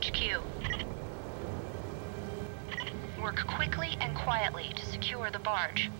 HQ. Work quickly and quietly to secure the barge.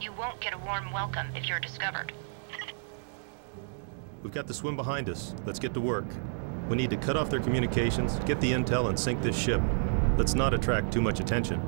You won't get a warm welcome if you're discovered. We've got the swim behind us. Let's get to work. We need to cut off their communications, get the intel, and sink this ship. Let's not attract too much attention.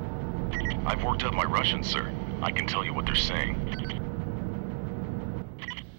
I've worked up my Russians, sir. I can tell you what they're saying.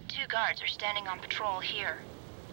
Two guards are standing on patrol here.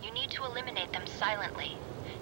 You need to eliminate them silently.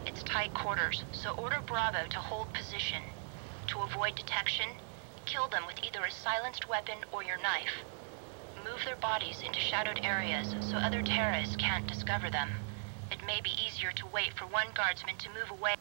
It's tight quarters, so order Bravo to hold position. To avoid detection, kill them with either a silenced weapon or your knife. Move their bodies into shadowed areas so other terrorists can't discover them. It may be easier to wait for one guardsman to move away.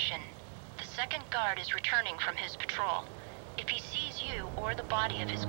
Caution. The second guard is returning from his patrol. If he sees you or the body of his...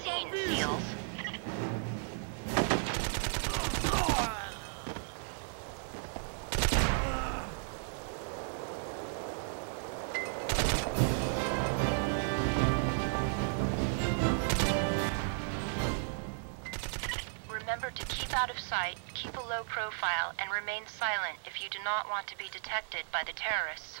to keep out of sight, keep a low profile, and remain silent if you do not want to be detected by the terrorists.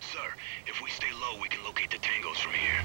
Sir, if we stay low, we can locate the tangos from here.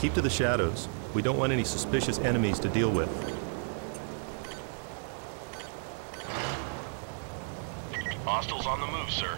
Keep to the shadows. We don't want any suspicious enemies to deal with. Hostiles on the move, sir.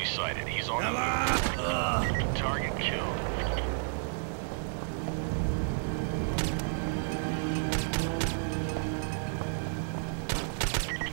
Enemy sighted. He's on the move. Target killed.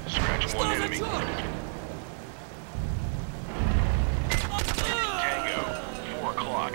Scratch one enemy. Tango. Four o'clock.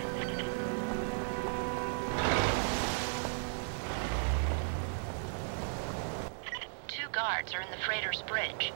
Two guards are in the freighter's bridge.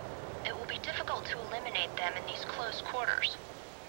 Difficult to eliminate them in these close quarters.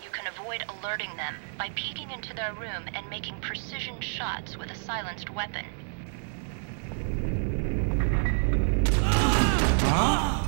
You can avoid alerting them by peeking into their room and making precision shots with a silenced weapon. We've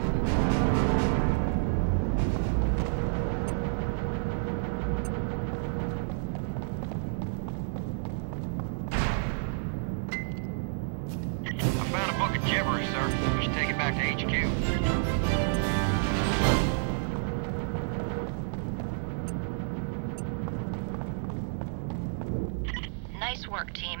team.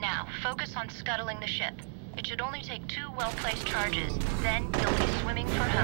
Now, focus on scuttling the ship. It should only take two well-placed charges. Then you'll be swimming for home.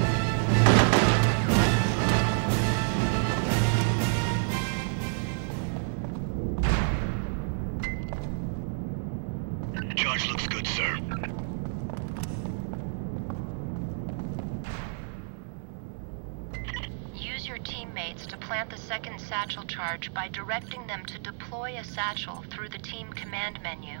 Satchel charge by directing them to deploy a satchel through the team command menu.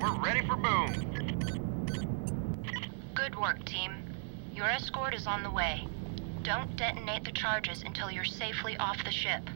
We're ready for boom. Good work, team. Your escort is on the way. Don't detonate the charges until you're safely off the ship.